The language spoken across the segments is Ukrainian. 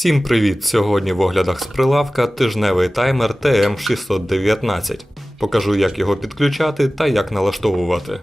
Всім привіт! Сьогодні в оглядах з прилавка тижневий таймер TM619. Покажу, як його підключати та як налаштовувати.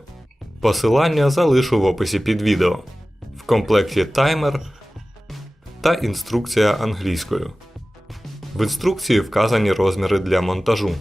Посилання залишу в описі під відео. В комплекті таймер та інструкція англійською. В інструкції вказані розміри для монтажу.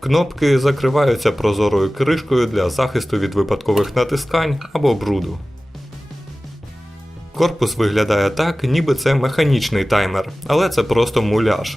Кнопки закриваються прозорою кришкою для захисту від випадкових натискань або бруду. Корпус виглядає так, ніби це механічний таймер, але це просто муляж.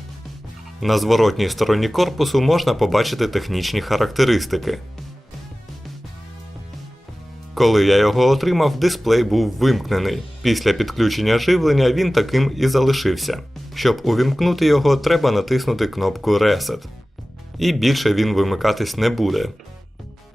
На зворотній стороні корпусу можна побачити технічні характеристики. Коли я його отримав, дисплей був вимкнений. Після підключення живлення він таким і залишився. Щоб увімкнути його, треба натиснути кнопку Reset. І більше він вимикатись не буде.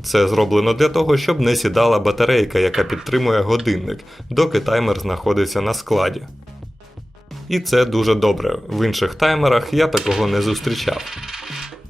Це зроблено для того, щоб не сідала батарейка, яка підтримує годинник, доки таймер знаходиться на складі. І це дуже добре. В інших таймерах я такого не зустрічав.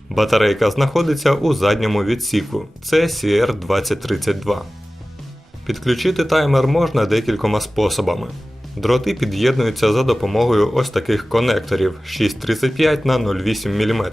Батарейка знаходиться у задньому відсіку. Це CR2032. Підключити таймер можна декількома способами. Дроти під'єднуються за допомогою ось таких конекторів 635 на 08 мм.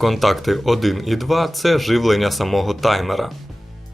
Контакти 1 і 2 це живлення самого таймера.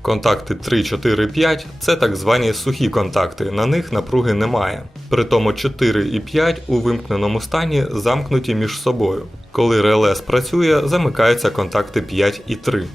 Контакти 3, 4, 5 це так звані сухі контакти, на них напруги немає. Притому 4 і 5 у вимкненому стані замкнуті між собою. Коли реле спрацює, замикаються контакти 5 і 3.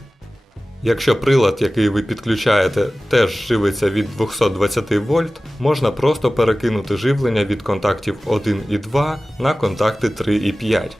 Якщо прилад, який ви підключаєте, теж живиться від 220 вольт, можна просто перекинути живлення від контактів 1 і 2 на контакти 3 і 5.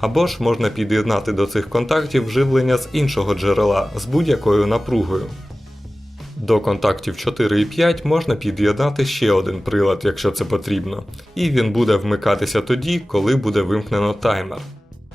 Або ж можна під'єднати до цих контактів живлення з іншого джерела з будь-якою напругою. До контактів 4 і 5 можна під'єднати ще один прилад, якщо це потрібно, і він буде вмикатися тоді, коли буде вимкнено таймер.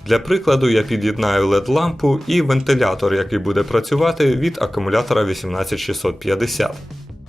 Для прикладу я під'єднаю LED-лампу і вентилятор, який буде працювати від акумулятора 18650.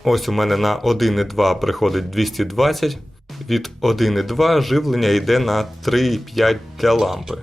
Ось у мене на 1,2 приходить 220, від 1,2 живлення йде на 3,5 для лампи.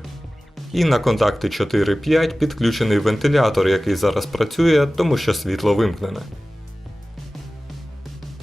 І на контакти 4,5 підключений вентилятор, який зараз працює, тому що світло вимкнене.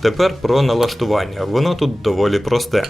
Тепер про налаштування. Воно тут доволі просте.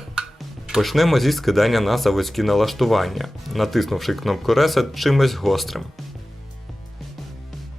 Почнемо зі скидання на заводські налаштування, натиснувши кнопку Reset чимось гострим.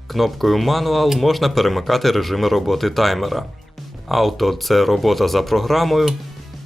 Кнопкою Manual можна перемикати режими роботи таймера. Auto це робота за програмою,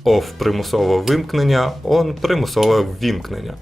Off примусове вимкнення, On примусове ввімкнення.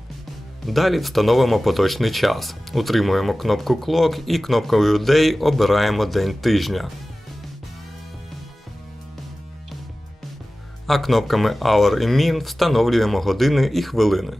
Далі встановимо поточний час. Утримуємо кнопку Clock і кнопкою Day обираємо день тижня. А кнопками Hour і Min встановлюємо години і хвилини.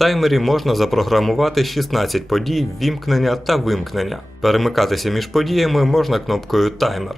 Таймері можна запрограмувати 16 подій ввімкнення та вимкнення. Перемикатися між подіями можна кнопкою Таймер.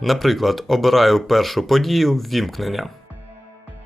Наприклад, обираю першу подію ввімкнення.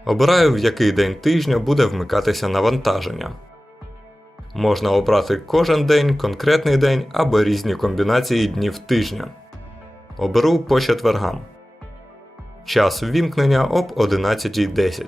Обираю, в який день тижня буде вмикатися навантаження. Можна обрати кожен день, конкретний день або різні комбінації днів тижня. Оберу по четвергам. Час ввімкнення об 11.10.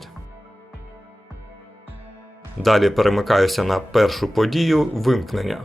Далі перемикаюся на першу подію вимкнення.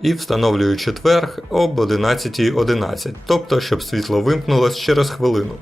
І встановлюю четверг об 11.11, .11, тобто щоб світло вимкнулось через хвилину.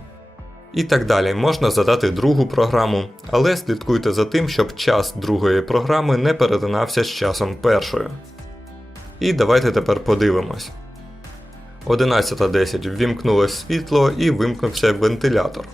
І так далі можна задати другу програму, але слідкуйте за тим, щоб час другої програми не перетинався з часом першої. І давайте тепер подивимось. 11.10 ввімкнулось світло і вимкнувся вентилятор.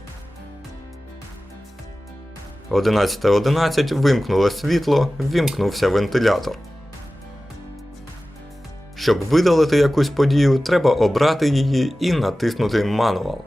11.11 .11 вимкнуло світло, ввімкнувся вентилятор. Щоб видалити якусь подію, треба обрати її і натиснути Мануал.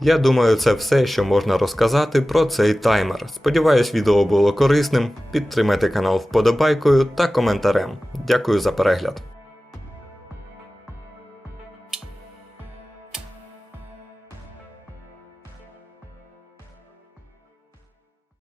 Я думаю, це все, що можна розказати про цей таймер. Сподіваюсь, відео було корисним. Підтримайте канал вподобайкою та коментарем. Дякую за перегляд.